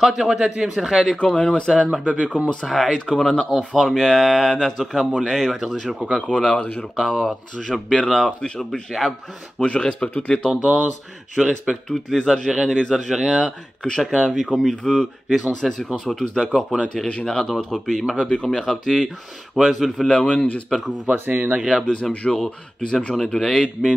خاطي خواتاتي مساء الخير عليكم اهلا وسهلا مرحبا بكم وصحة عيدكم رانا اون فورم يا ناس دوكا مول العيد واحد يقدر يشرب كوكاكولا واحد يشرب قهوة واحد يشرب بيرة واحد يشرب بالشعب Moi je respecte toutes les tendances, je respecte toutes les Algériennes et les Algériens, que chacun vit comme il veut. L'essentiel c'est qu'on soit tous d'accord pour l'intérêt général dans notre pays. مرحبا بكم يا خاوتي وازول فلاون j'espère que vous passez une agréable deuxième jour, deuxième journée de l'Aïd. Mais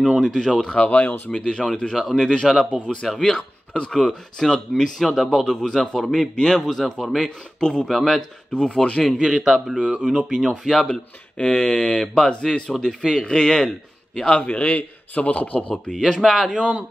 nous on est déjà au travail, on se met déjà, on est déjà, on est déjà là pour vous servir parce que c'est notre mission d'abord de vous informer, bien vous informer, pour vous permettre de vous forger une véritable, une opinion fiable, et basée sur des faits réels et avérés sur votre propre pays. يا جماعة اليوم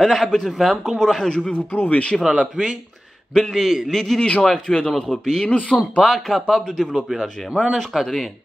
أنا حبيت نفهمكم وراح نشوف vous prouver chiffre à l'appui باللي les dirigeants actuels dans notre pays ne sont pas capables de développer l'Algérie. ما راناش قادرين.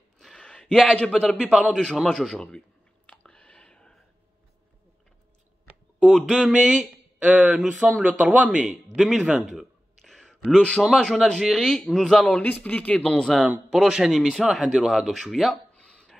يا عجب ربي parlons du chômage aujourd'hui. Au 2 mai euh, nous sommes le 3 mai 2022. Le chômage en Algérie, nous allons l'expliquer dans une prochaine émission.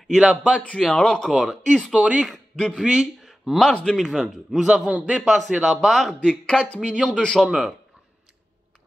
Il a battu un record historique depuis mars 2022. Nous avons dépassé la barre des 4 millions de chômeurs.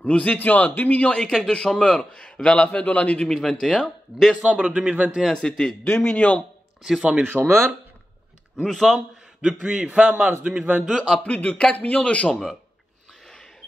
Nous étions à 2 millions et quelques de chômeurs vers la fin de l'année 2021. Décembre 2021, c'était 2 millions 600 000 chômeurs. Nous sommes depuis fin mars 2022 à plus de 4 millions de chômeurs.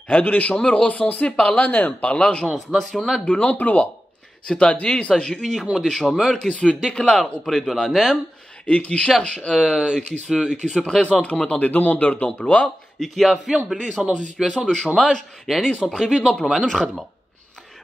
de les chômeurs recensés par l'ANEM, par l'Agence nationale de l'emploi. C'est-à-dire, il s'agit uniquement des chômeurs qui se déclarent auprès de l'ANEM et qui cherchent, euh, qui se, qui se présentent comme étant des demandeurs d'emploi et qui affirment qu'ils sont dans une situation de chômage et ils sont privés d'emploi.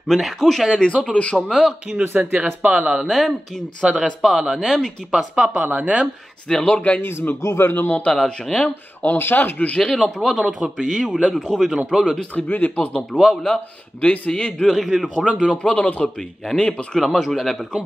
Mais نحكوش على les autres chômeurs qui ne s'intéressent pas à l'ANEM, qui ne s'adressent pas à l'ANEM et qui passent pas par l'ANEM, c'est-à-dire l'organisme gouvernemental algérien en charge de gérer l'emploi dans notre pays, ou là de trouver de l'emploi, ou là de distribuer des postes d'emploi, ou là d'essayer de régler le problème de l'emploi dans notre pays. Parce que la majorité, elle appelle comme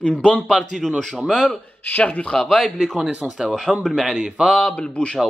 une bonne partie de nos chômeurs cherchent du travail, les connaissances تاعهم بالمعرفة, بالبوش à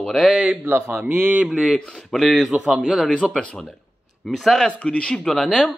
la famille, les réseaux familiaux, les réseaux personnels. Mais ça reste que les chiffres de l'ANEM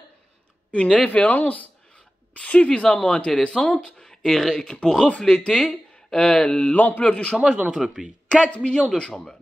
une référence suffisamment intéressante et pour refléter euh, l'ampleur du chômage dans notre pays. 4 millions de chômeurs.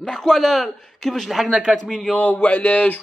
4 millions,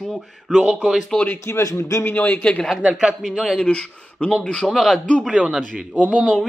ou le record historique, 2 millions et quelques, 4 millions, le nombre de chômeurs a doublé en Algérie. Au moment où,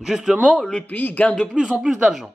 justement, le pays gagne de plus en plus d'argent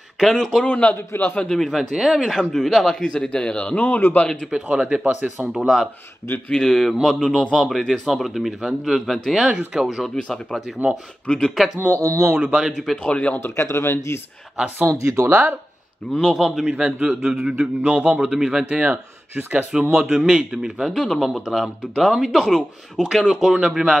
depuis la fin 2021, alhamdoulilah, la crise elle est derrière nous. Le baril du pétrole a dépassé 100 dollars depuis le mois de novembre et décembre 2021 jusqu'à aujourd'hui. Ça fait pratiquement plus de 4 mois au moins où le baril du pétrole est entre 90 à 110 dollars. novembre 2022, de, de, de novembre 2021 جوسكا سو موا دو ماي 2022 نورمالمون الدراهم الدراهم يدخلوا وكانوا يقولوا لنا بلي ما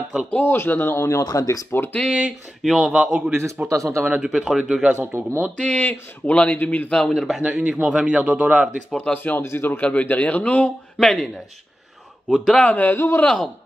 تقلقوش لأن اون اون تران ديكسبورتي اي اون فا لي زيكسبورتاسيون تاعنا دو بترول اي دو غاز اون اوغمونتي ولاني 2020 وين ربحنا اونيكمون 20 مليار دو دولار ديكسبورتاسيون دي زيدروكاربور ديغيغ نو ما عليناش والدراهم هذو وين راهم؟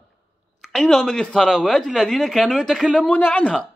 اين هم هذه الثروات الذين كانوا يتكلمون عنها؟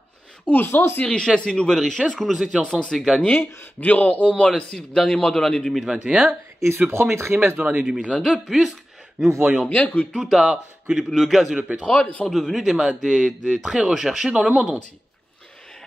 Où sont ces richesses, ces nouvelles richesses que nous étions censés gagner durant au moins les six derniers mois de l'année 2021 et ce premier trimestre de l'année 2022, puisque nous voyons bien que tout a, que le gaz et le pétrole sont devenus des, des, très recherchés dans le monde entier.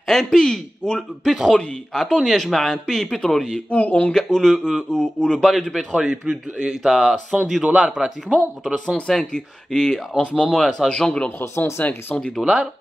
Un pays où le pétrolier, à ton un pays pétrolier où, on, où, le, euh, où, le baril du pétrole est, plus, est à 110 dollars pratiquement, entre 105 et, et en ce moment ça jongle entre 105 et 110 dollars,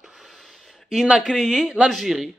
il a créé l'Algérie.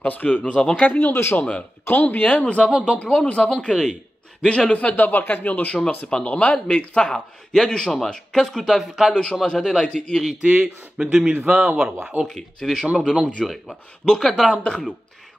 Parce que nous avons 4 millions de chômeurs. Combien nous avons d'emplois nous avons créés? Déjà, le fait d'avoir 4 millions de chômeurs, c'est pas normal, mais ça, il y a du chômage. Qu'est-ce que tu as fait Le chômage a été irrité, mais 2020, voilà, ok. C'est des chômeurs de longue durée. Donc,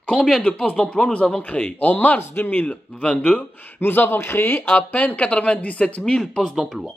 Combien de postes d'emploi nous avons créés? En mars 2022, nous avons créé à peine 97 000 postes d'emploi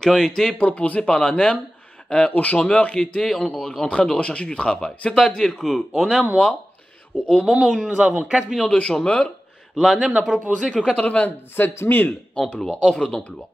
qui ont été proposés par la NEM euh, aux chômeurs qui étaient en, train de rechercher du travail. C'est-à-dire qu'en un mois, au, moment où nous avons 4 millions de chômeurs, l'ANEM n'a proposé que 87 000 emplois, offres d'emploi.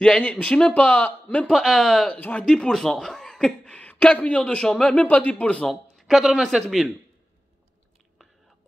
Je suis même pas, même pas un, 10%. 4 millions de chômeurs, même pas 10%. 87 000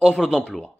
offres d'emploi.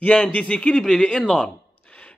Il y a un déséquilibre, il est énorme.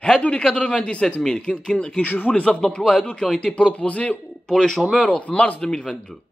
هادو les 97 000 qui les offres d'emploi qui ont été proposées pour les chômeurs en mars 2022.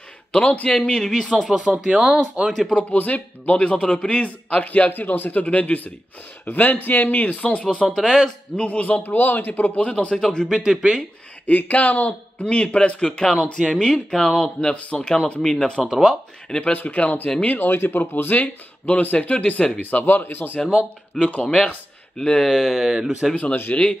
31 871 ont été proposés dans des entreprises qui actives dans le secteur de l'industrie. 21 173 nouveaux emplois ont été proposés dans le secteur du BTP et 40 000, presque 41 000, 40, 903, et presque 41 000 ont été proposés dans le secteur des services, savoir essentiellement le commerce, le, service en Algérie,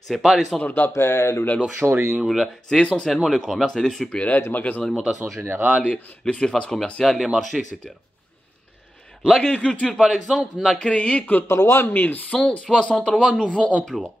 c'est pas les centres d'appel ou l'offshoring, c'est essentiellement le commerce, c'est les supérettes, les magasins d'alimentation générale, les, les, surfaces commerciales, les marchés, etc. L'agriculture, par exemple, n'a créé que 3163 nouveaux emplois.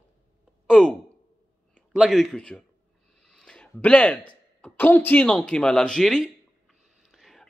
Oh! L'agriculture. Bled, continent qui m'a l'Algérie,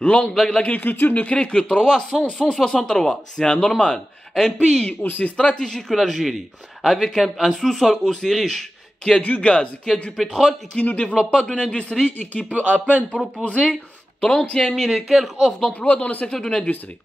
l'agriculture ne crée que 363. C'est anormal. Un pays aussi stratégique que l'Algérie, avec un, sous-sol aussi riche, qui a du gaz, qui a du pétrole, et qui ne développe pas de l'industrie, et qui peut à peine proposer 31 000 et quelques offres d'emploi dans le secteur de l'industrie.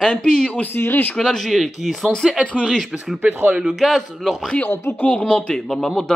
Un pays aussi riche que l'Algérie, qui est censé être riche, parce que le pétrole et le gaz, leurs prix ont beaucoup augmenté. Normalement,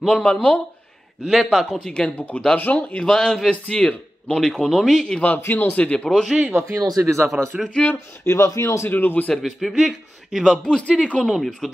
Normalement, l'État, quand il gagne beaucoup d'argent, il va investir dans l'économie, il va financer des projets, il va financer des infrastructures, il va financer de nouveaux services publics, il va booster l'économie, parce que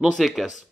dans ses caisses.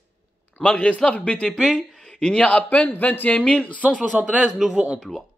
Malgré cela, le BTP, il y a à peine 21 173 nouveaux emplois.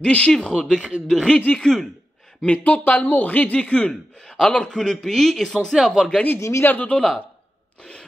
Des chiffres ridicules, mais totalement ridicules, alors que le pays est censé avoir gagné 10 milliards de dollars.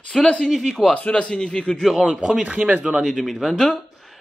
Cela signifie quoi? Cela signifie que durant le premier trimestre de l'année 2022,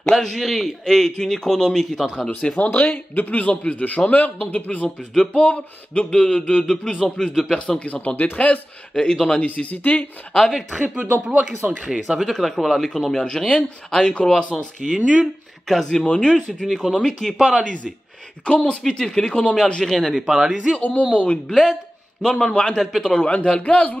L'Algérie est une économie qui est en train de s'effondrer, de plus en plus de chômeurs, donc de plus en plus de pauvres, de, plus en plus de personnes qui sont en détresse et dans la nécessité, avec très peu d'emplois qui sont créés. Ça veut dire que l'économie algérienne a une croissance qui est nulle, quasiment nulle, c'est une économie qui est paralysée. Comment se fait-il que l'économie algérienne elle est paralysée au moment où une bled, normalement, a le pétrole ou le gaz, ou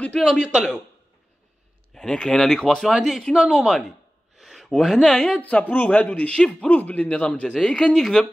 les prix يعني كاينة ليكواسيون est une anomalie وهنايا تبروف هادو لي شيف بروف باللي النظام الجزائري كان يكذب.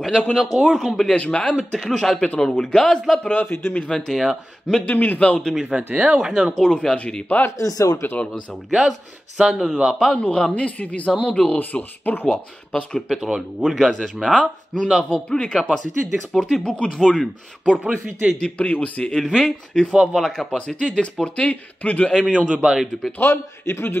وحنا كنا نقول لكم باللي يا جماعه ما تكلوش على البترول والغاز لا بروف في 2021 من 2020 و 2021 وحنا نقولوا في الجيري بارت انساو البترول وانساو الغاز سا ne va pas nous ramener suffisamment de ressources pourquoi parce que le pétrole والغاز يا جماعه nous n'avons plus les capacités d'exporter beaucoup de volume pour profiter des prix aussi élevés il faut avoir la capacité d'exporter plus de 1 million de barils de pétrole et plus de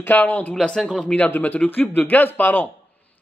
40 ou la 50 milliards de mètres cubes de gaz par an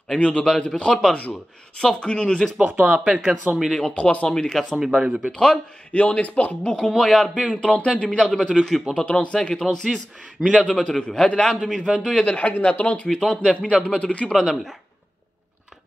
1 million de barils de pétrole par jour. Sauf que nous, nous exportons à peine 400 000, 300 000 et 400 000 barils de pétrole, et on exporte beaucoup moins, et une trentaine de milliards de mètres cubes, entre 35 et 36 milliards de mètres cubes. En 2022, il y a 38, 39 milliards de mètres cubes.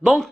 Donc,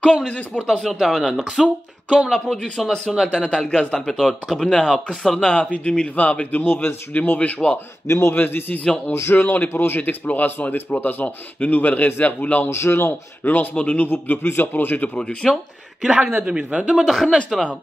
comme les exportations تاعنا نقصوا comme la production nationale تاعنا le gaz تاع pétrole تقبناها وكسرناها في 2020 avec de mauvaises des mauvais choix des mauvaises décisions en gelant les projets d'exploration et d'exploitation de nouvelles réserves ou là en gelant le lancement de nouveaux de plusieurs projets de production كي لحقنا 2022 ما دخلناش دراهم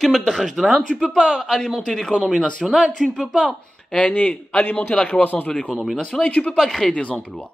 كي ما تدخلش دراهم tu peux pas alimenter l'économie nationale tu ne peux pas يعني alimenter la croissance de l'économie nationale et tu peux pas créer des emplois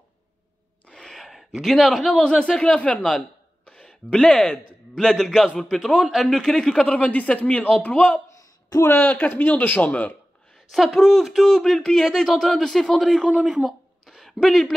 لقينا رحنا dans un cercle infernal Bled, Bled le gaz ou le pétrole, elle ne crée que 97 000 emplois pour 4 millions de chômeurs. Ça prouve tout, le pays est en train de s'effondrer économiquement. Bled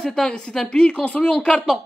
c'est un, c'est un pays consommé en carton.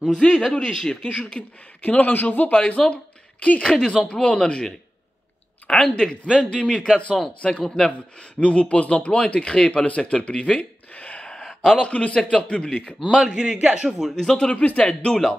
On dit, là, les chiffres. Qui nous par exemple, qui crée des emplois en Algérie? 22 459 nouveaux postes d'emploi ont été créés par le secteur privé. Alors que le secteur public, malgré les entreprises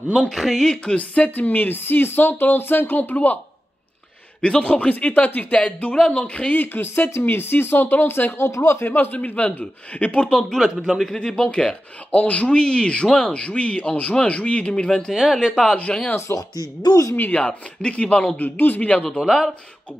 n'ont créé que 7635 emplois. Les entreprises étatiques Doula n'ont créé que 7635 emplois fait mars 2022. Et pourtant, Doula, les crédits bancaires. En juillet, juin, juillet, en juin, juillet 2021, l'État algérien a sorti 12 milliards, l'équivalent de 12 milliards de dollars,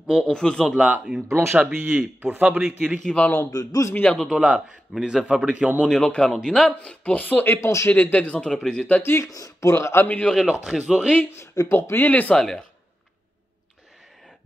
en faisant de la, une blanche à billets pour fabriquer l'équivalent de 12 milliards de dollars, mais les a fabriqués en monnaie locale, en dinars, pour épancher les dettes des entreprises étatiques, pour améliorer leur trésorerie et pour payer les salaires.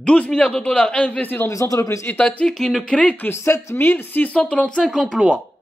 12 milliards de dollars investis dans des entreprises étatiques qui ne créent que 7635 emplois.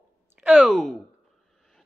Oh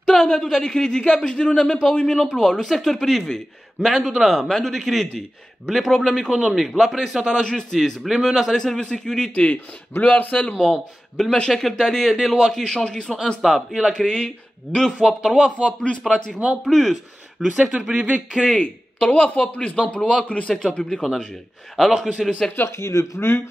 دراهم هادو تاع لي كريدي كاع باش يديروا لنا ميم با 8000 امبلوا لو سيكتور بريفي ما عنده دراهم ما عنده دي كريدي بلي بروبليم ايكونوميك بلا بريسيون تاع لا جوستيس بلي موناس على سيرفيس سيكوريتي بلو هارسيلمون بالمشاكل تاع لي لي لوا كي شونج كي سون انستابل il a créé deux fois trois fois plus pratiquement plus le secteur privé crée trois fois plus d'emplois que le secteur public en Algérie. Alors que c'est le secteur qui est le plus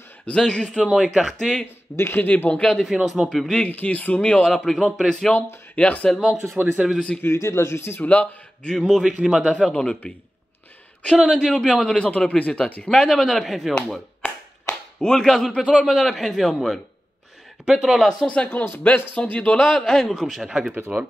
injustement écarté des crédits bancaires, des financements publics, qui est soumis à la plus grande pression et harcèlement, que ce soit des services de sécurité, de la justice ou là, du mauvais climat d'affaires dans le pays. شنو نديروا بهم هذول les entreprises étatiques ما عندنا ما رابحين فيهم والو والغاز والبترول ما رابحين فيهم والو البترول 150 باسك 110 دولار هاي نقول لكم شحال حق البترول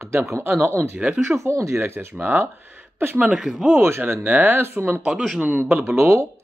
قدامكم انا اون ديريكت نشوفوا اون ديريكت يا جماعه باش ما نكذبوش على الناس وما نقعدوش نبلبلو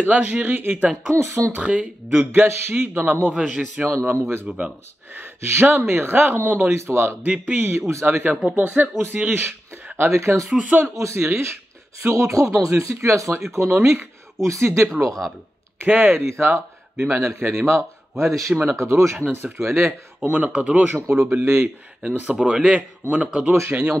l'Algérie est un concentré de gâchis dans la mauvaise gestion et dans la mauvaise gouvernance. Jamais, rarement dans l'histoire, des pays où, avec un potentiel aussi riche, avec un sous-sol aussi riche, se retrouvent dans une situation économique aussi déplorable. كارثة بمعنى الكلمة وهذا الشيء ما نقدروش حنا نسكتوا عليه وما نقدروش نقولوا باللي نصبروا عليه وما نقدروش يعني on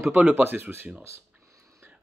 peut pas le passer sous silence.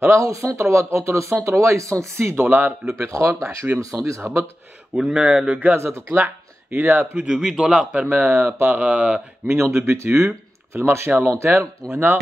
راهو 103 entre le 103 et 106 دولار لو بترول طاح شويه من 110 هبط والماء لو غاز طلع il y a plus de 8 dollars par, par euh, million de BTU في المارشي à long terme وهنا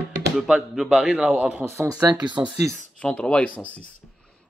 le baril راهو entre 105 et 106 103 et 106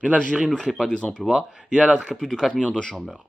et l'Algérie ne crée pas des emplois il y a là plus de 4 millions de chômeurs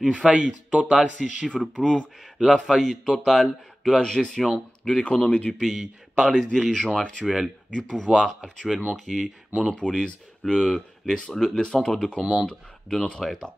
une faillite totale, ces chiffres prouvent la faillite totale de la gestion de l'économie du pays par les dirigeants actuels, du pouvoir actuellement qui monopolise le, les, les centres de commande de notre État.